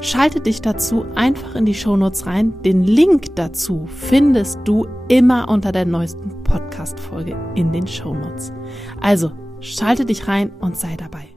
Schalte dich dazu einfach in die Shownotes rein. Den Link dazu findest du immer unter der neuesten Podcast-Folge in den Shownotes. Also schalte dich rein und sei dabei.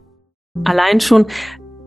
Allein schon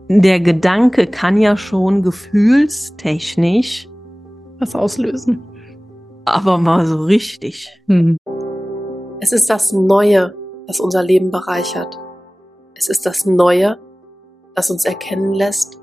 der Gedanke kann ja schon gefühlstechnisch was auslösen. Aber mal so richtig. Hm. Es ist das Neue, das unser Leben bereichert. Es ist das Neue, das uns erkennen lässt,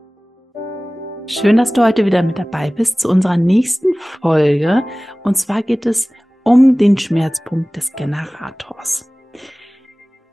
Schön, dass du heute wieder mit dabei bist zu unserer nächsten Folge. Und zwar geht es um den Schmerzpunkt des Generators.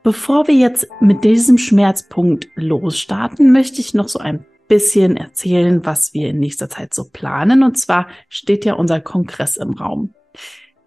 Bevor wir jetzt mit diesem Schmerzpunkt losstarten, möchte ich noch so ein bisschen erzählen, was wir in nächster Zeit so planen. Und zwar steht ja unser Kongress im Raum.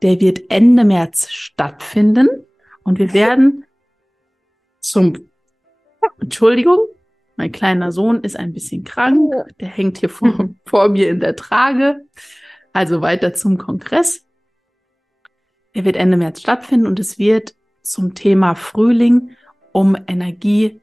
Der wird Ende März stattfinden und wir werden zum, Entschuldigung, mein kleiner Sohn ist ein bisschen krank. Der hängt hier vor, vor mir in der Trage. Also weiter zum Kongress. Der wird Ende März stattfinden und es wird zum Thema Frühling, um Energie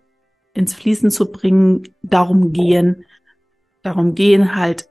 ins Fließen zu bringen, darum gehen, darum gehen halt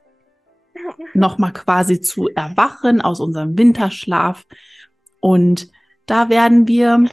nochmal quasi zu erwachen aus unserem Winterschlaf. Und da werden wir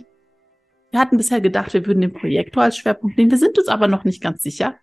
wir hatten bisher gedacht, wir würden den Projektor als Schwerpunkt nehmen. Wir sind uns aber noch nicht ganz sicher.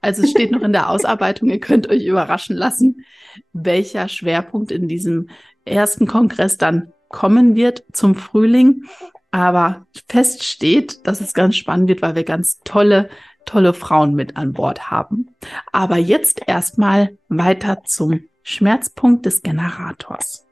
Also es steht noch in der Ausarbeitung. Ihr könnt euch überraschen lassen, welcher Schwerpunkt in diesem ersten Kongress dann kommen wird zum Frühling. Aber fest steht, dass es ganz spannend wird, weil wir ganz tolle, tolle Frauen mit an Bord haben. Aber jetzt erstmal weiter zum Schmerzpunkt des Generators.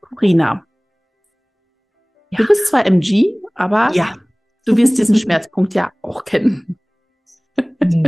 Corina, ja. Du bist zwar MG, aber ja. du wirst diesen Schmerzpunkt ja auch kennen.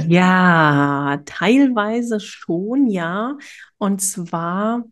Ja, teilweise schon, ja. Und zwar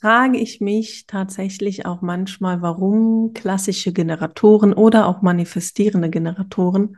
frage ich mich tatsächlich auch manchmal, warum klassische Generatoren oder auch manifestierende Generatoren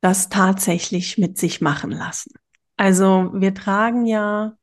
das tatsächlich mit sich machen lassen. Also wir tragen ja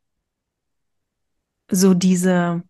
so diese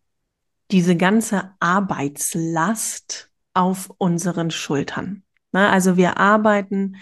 diese ganze Arbeitslast auf unseren Schultern. Na, also wir arbeiten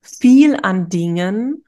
viel an Dingen,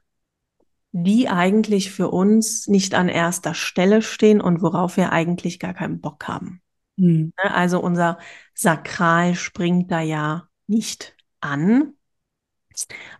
die eigentlich für uns nicht an erster Stelle stehen und worauf wir eigentlich gar keinen Bock haben. Mhm. Also unser Sakral springt da ja nicht an.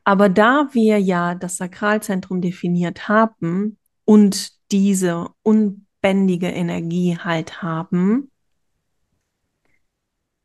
Aber da wir ja das Sakralzentrum definiert haben und diese un lebendige Energie halt haben,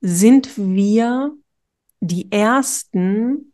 sind wir die Ersten,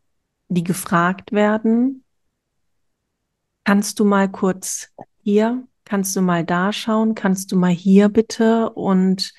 die gefragt werden, kannst du mal kurz hier, kannst du mal da schauen, kannst du mal hier bitte und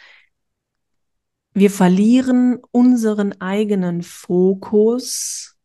wir verlieren unseren eigenen Fokus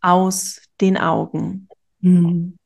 aus den Augen. Hm.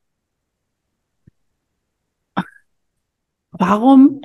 Warum?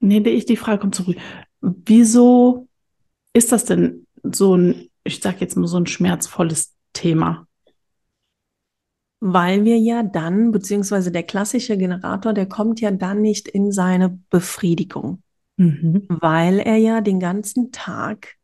Nee, ich die Frage kommt zurück. Wieso ist das denn so ein, ich sag jetzt mal so ein schmerzvolles Thema? Weil wir ja dann, beziehungsweise der klassische Generator, der kommt ja dann nicht in seine Befriedigung. Mhm. Weil er ja den ganzen Tag,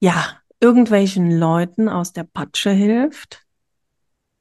ja, irgendwelchen Leuten aus der Patsche hilft,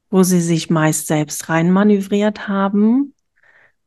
wo sie sich meist selbst reinmanövriert haben,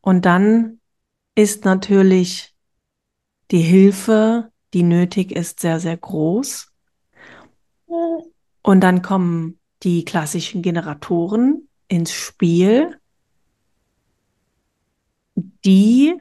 und dann ist natürlich die Hilfe, die nötig ist, sehr, sehr groß. Und dann kommen die klassischen Generatoren ins Spiel, die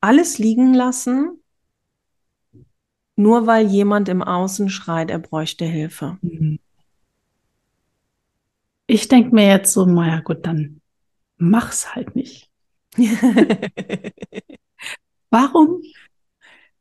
alles liegen lassen, nur weil jemand im Außen schreit, er bräuchte Hilfe. Ich denke mir jetzt so, naja gut, dann mach's halt nicht. warum?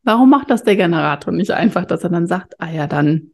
Warum macht das der Generator nicht einfach, dass er dann sagt, ah ja, dann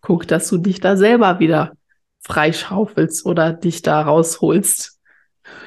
guck, dass du dich da selber wieder freischaufelst oder dich da rausholst?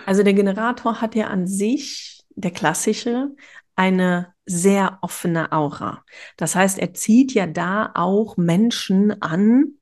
Also der Generator hat ja an sich, der klassische, eine sehr offene Aura. Das heißt, er zieht ja da auch Menschen an,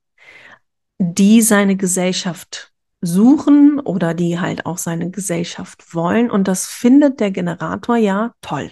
die seine Gesellschaft suchen oder die halt auch seine Gesellschaft wollen. Und das findet der Generator ja toll.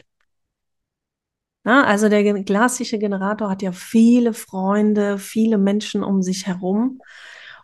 Na, also der klassische Generator hat ja viele Freunde, viele Menschen um sich herum.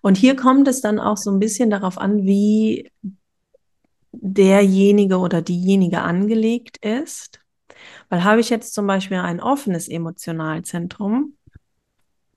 Und hier kommt es dann auch so ein bisschen darauf an, wie derjenige oder diejenige angelegt ist. Weil habe ich jetzt zum Beispiel ein offenes Emotionalzentrum,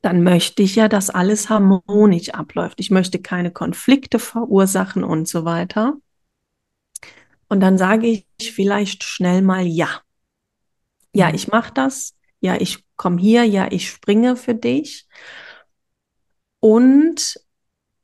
dann möchte ich ja, dass alles harmonisch abläuft. Ich möchte keine Konflikte verursachen und so weiter. Und dann sage ich vielleicht schnell mal ja. Ja, mhm. ich mache das. Ja, ich komme hier. Ja, ich springe für dich. Und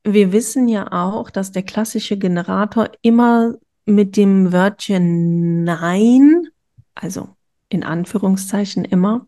wir wissen ja auch, dass der klassische Generator immer mit dem Wörtchen Nein, also in Anführungszeichen immer,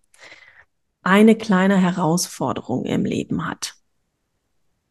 eine kleine Herausforderung im Leben hat.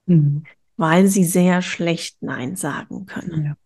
Mhm. Weil sie sehr schlecht Nein sagen können. Ja.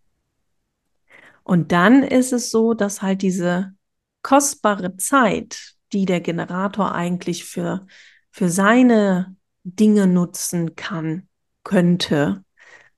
Und dann ist es so, dass halt diese kostbare Zeit, die der Generator eigentlich für, für seine Dinge nutzen kann, könnte,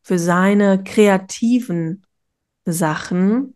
für seine kreativen Sachen,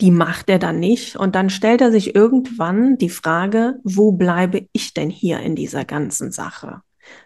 die macht er dann nicht. Und dann stellt er sich irgendwann die Frage, wo bleibe ich denn hier in dieser ganzen Sache?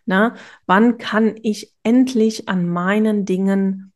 Na, wann kann ich endlich an meinen Dingen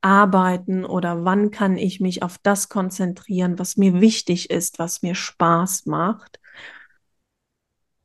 arbeiten oder wann kann ich mich auf das konzentrieren, was mir wichtig ist, was mir Spaß macht?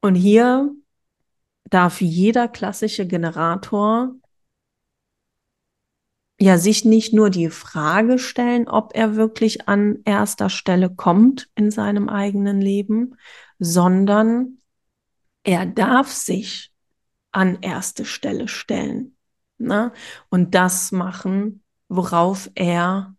Und hier darf jeder klassische Generator ja sich nicht nur die Frage stellen, ob er wirklich an erster Stelle kommt in seinem eigenen Leben, sondern er darf sich an erste Stelle stellen ne? und das machen, worauf er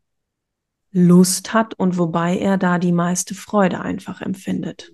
Lust hat und wobei er da die meiste Freude einfach empfindet.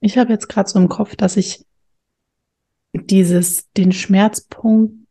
Ich habe jetzt gerade so im Kopf, dass ich dieses den Schmerzpunkt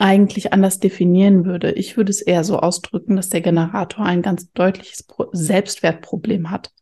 eigentlich anders definieren würde. Ich würde es eher so ausdrücken, dass der Generator ein ganz deutliches Pro Selbstwertproblem hat.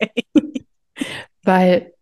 okay. Weil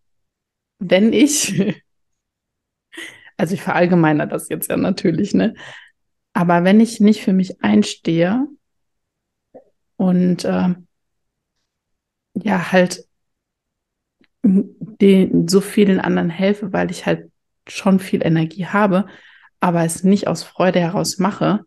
wenn ich, also ich verallgemeiner das jetzt ja natürlich, ne? Aber wenn ich nicht für mich einstehe und äh, ja halt den so vielen anderen helfe, weil ich halt schon viel Energie habe, aber es nicht aus Freude heraus mache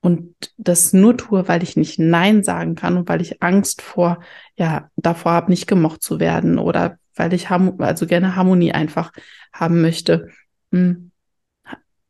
und das nur tue, weil ich nicht Nein sagen kann und weil ich Angst vor, ja, davor habe, nicht gemocht zu werden oder weil ich also gerne Harmonie einfach haben möchte. Hm.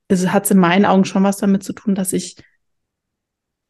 Es hat in meinen Augen schon was damit zu tun, dass ich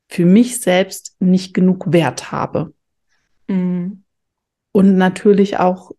für mich selbst nicht genug Wert habe. Mhm. Und natürlich auch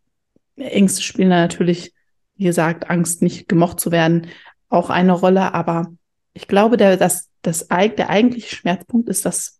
Ängste spielen da natürlich wie gesagt, Angst, nicht gemocht zu werden, auch eine Rolle. Aber ich glaube, der, das, das, der eigentliche Schmerzpunkt ist das,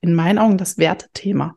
in meinen Augen, das Wertethema.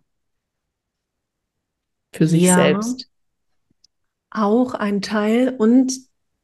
Für sich ja, selbst. Auch ein Teil. Und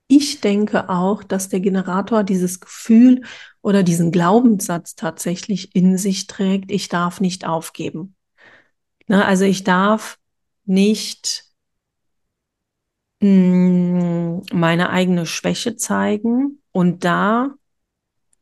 ich denke auch, dass der Generator dieses Gefühl oder diesen Glaubenssatz tatsächlich in sich trägt, ich darf nicht aufgeben. Na, also ich darf nicht meine eigene Schwäche zeigen und da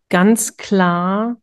ganz klar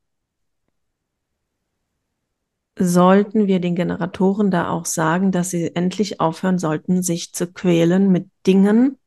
sollten wir den Generatoren da auch sagen, dass sie endlich aufhören sollten, sich zu quälen mit Dingen,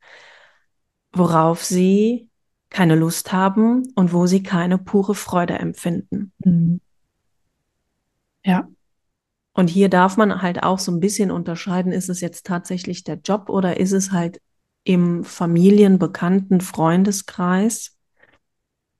worauf sie keine Lust haben und wo sie keine pure Freude empfinden. Mhm. Ja. Und hier darf man halt auch so ein bisschen unterscheiden, ist es jetzt tatsächlich der Job oder ist es halt im Familienbekannten Freundeskreis?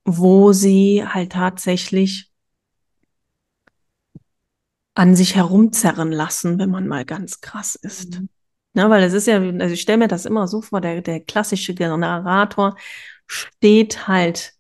wo sie halt tatsächlich an sich herumzerren lassen, wenn man mal ganz krass ist. Mhm. Ja, weil es ist ja, also ich stelle mir das immer so vor, der, der klassische Generator steht halt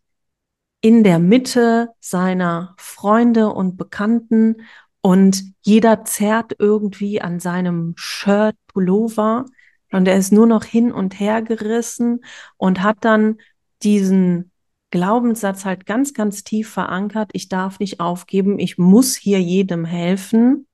in der Mitte seiner Freunde und Bekannten und jeder zerrt irgendwie an seinem Shirt, Pullover und er ist nur noch hin und her gerissen und hat dann diesen Glaubenssatz halt ganz, ganz tief verankert. Ich darf nicht aufgeben. Ich muss hier jedem helfen.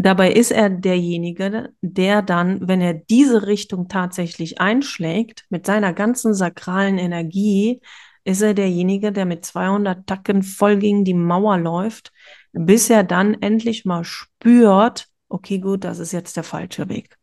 Dabei ist er derjenige, der dann, wenn er diese Richtung tatsächlich einschlägt, mit seiner ganzen sakralen Energie, ist er derjenige, der mit 200 Tacken voll gegen die Mauer läuft, bis er dann endlich mal spürt, okay, gut, das ist jetzt der falsche Weg.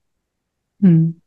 Hm.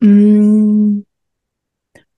hm.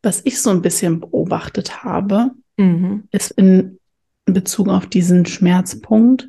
Was ich so ein bisschen beobachtet habe, mhm. ist in Bezug auf diesen Schmerzpunkt,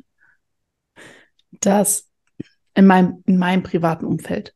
dass in meinem, in meinem privaten Umfeld,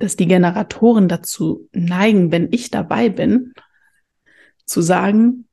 dass die Generatoren dazu neigen, wenn ich dabei bin, zu sagen,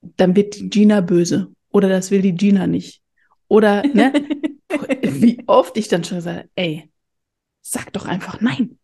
dann wird die Gina böse oder das will die Gina nicht. Oder, ne, wie oft ich dann schon sage, ey, sag doch einfach nein.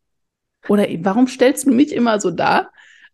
Oder warum stellst du mich immer so dar,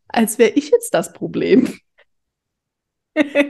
als wäre ich jetzt das Problem?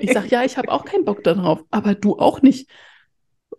Ich sage, ja, ich habe auch keinen Bock darauf, aber du auch nicht.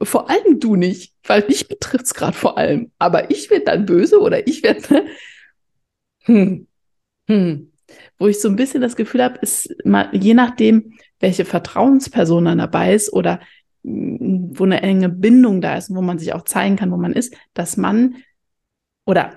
Vor allem du nicht, weil mich betrifft es gerade vor allem. Aber ich werde dann böse oder ich werde. Hm, hm. Wo ich so ein bisschen das Gefühl habe, ist mal, je nachdem, welche Vertrauensperson dann dabei ist oder wo eine enge Bindung da ist, wo man sich auch zeigen kann, wo man ist, dass man oder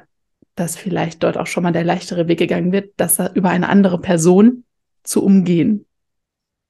dass vielleicht dort auch schon mal der leichtere Weg gegangen wird, das über eine andere Person zu umgehen.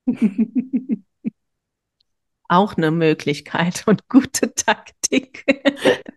auch eine Möglichkeit und gute Taktik.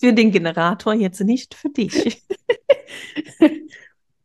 für den Generator jetzt nicht für dich.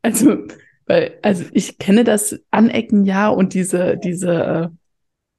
Also, weil, also ich kenne das Anecken ja und diese, diese, äh,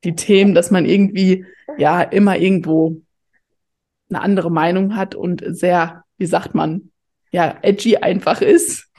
die Themen, dass man irgendwie ja immer irgendwo eine andere Meinung hat und sehr, wie sagt man, ja, edgy einfach ist.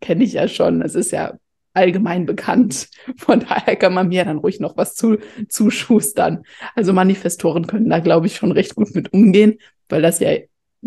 Kenne ich ja schon. Es ist ja allgemein bekannt. Von daher kann man mir dann ruhig noch was zu, zuschustern. Also Manifestoren können da, glaube ich, schon recht gut mit umgehen, weil das ja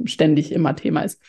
ständig immer Thema ist.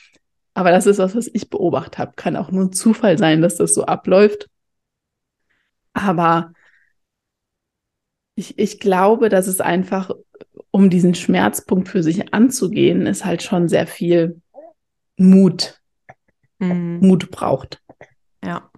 Aber das ist was, was ich beobachtet habe. Kann auch nur ein Zufall sein, dass das so abläuft. Aber ich, ich glaube, dass es einfach, um diesen Schmerzpunkt für sich anzugehen, ist halt schon sehr viel Mut, mhm. Mut braucht. Ja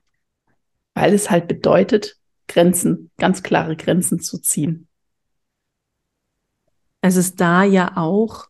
weil es halt bedeutet, Grenzen, ganz klare Grenzen zu ziehen. Es ist da ja auch,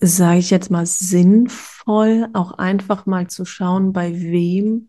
sage ich jetzt mal, sinnvoll, auch einfach mal zu schauen, bei wem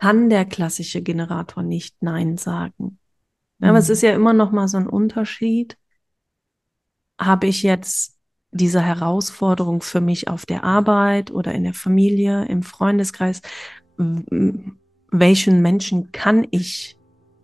kann der klassische Generator nicht Nein sagen. Ja, aber es mhm. ist ja immer noch mal so ein Unterschied. Habe ich jetzt diese Herausforderung für mich auf der Arbeit oder in der Familie, im Freundeskreis? Welchen Menschen kann ich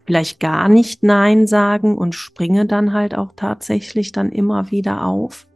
vielleicht gar nicht Nein sagen und springe dann halt auch tatsächlich dann immer wieder auf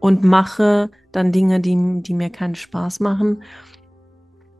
und mache dann Dinge, die, die mir keinen Spaß machen.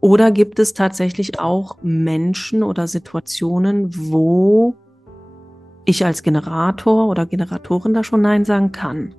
Oder gibt es tatsächlich auch Menschen oder Situationen, wo ich als Generator oder Generatorin da schon Nein sagen kann?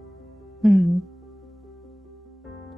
Mhm.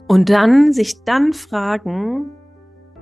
Und dann sich dann fragen,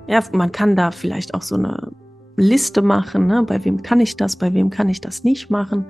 ja, man kann da vielleicht auch so eine Liste machen, ne? bei wem kann ich das, bei wem kann ich das nicht machen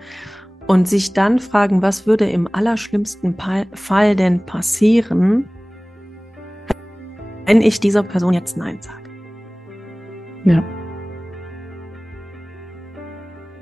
und sich dann fragen, was würde im allerschlimmsten Fall denn passieren, wenn ich dieser Person jetzt Nein sage. Ja.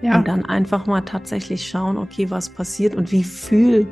Ja. Und dann einfach mal tatsächlich schauen, okay, was passiert und wie fühle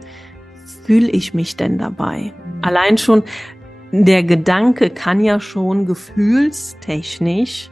fühl ich mich denn dabei? Mhm. Allein schon, der Gedanke kann ja schon gefühlstechnisch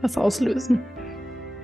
was auslösen.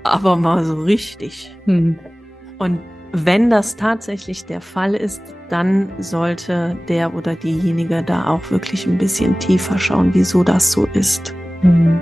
Aber mal so richtig. Hm. Und wenn das tatsächlich der Fall ist, dann sollte der oder diejenige da auch wirklich ein bisschen tiefer schauen, wieso das so ist. Hm.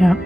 Ja.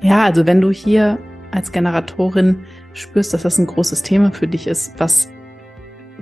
Ja, also wenn du hier als Generatorin spürst, dass das ein großes Thema für dich ist, was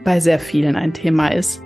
bei sehr vielen ein Thema ist,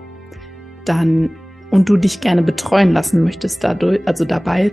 dann und du dich gerne betreuen lassen möchtest dadurch, also dabei,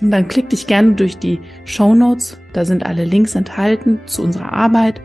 dann klick dich gerne durch die Show Notes. Da sind alle Links enthalten zu unserer Arbeit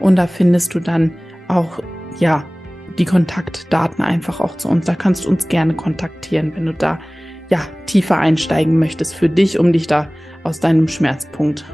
und da findest du dann auch, ja, die Kontaktdaten einfach auch zu uns. Da kannst du uns gerne kontaktieren, wenn du da, ja, tiefer einsteigen möchtest für dich, um dich da aus deinem Schmerzpunkt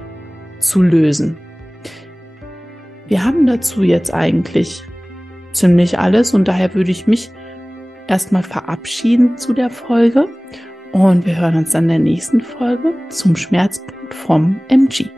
zu lösen. Wir haben dazu jetzt eigentlich ziemlich alles und daher würde ich mich erstmal verabschieden zu der Folge und wir hören uns dann in der nächsten Folge zum Schmerzpunkt vom MG.